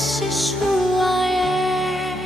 this is who I am,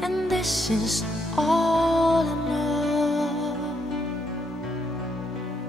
and this is all I know.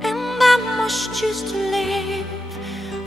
And I must choose to live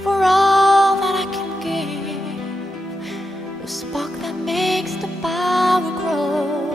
for all that I can give. The spark that makes the fire grow,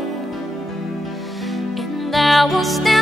and I will stay.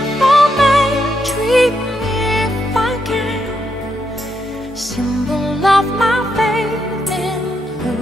of my faith in who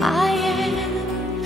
I am.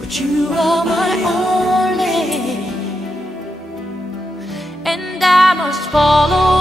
But you are my only, and I must follow.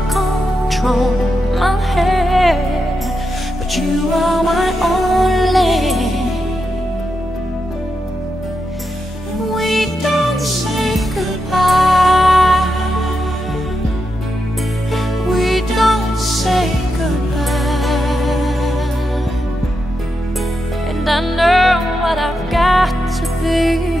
and I know what I've got to be.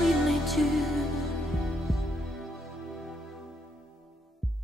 we may do.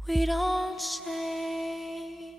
We don't say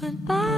goodbye.